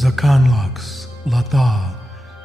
Zakanlux, Lata,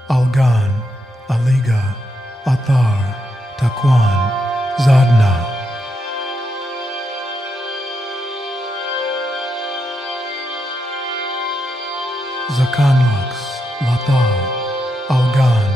Algan, Aliga, Athar, Takwan, Zadna. Zakanlux, Lata, Algan,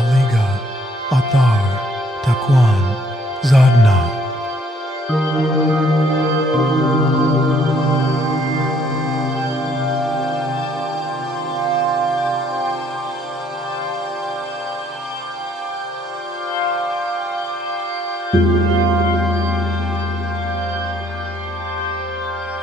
Aliga, Athar, Takwan, Zadna.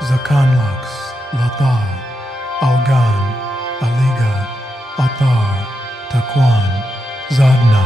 Zakanlux, Lata, Algan, Aliga, Atar, Takwan, Zadna.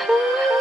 Ooh.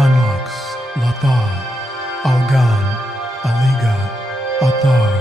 Tanlux, Lathar, Algan, Aliga, Athar,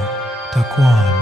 Taquan,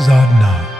Zadna.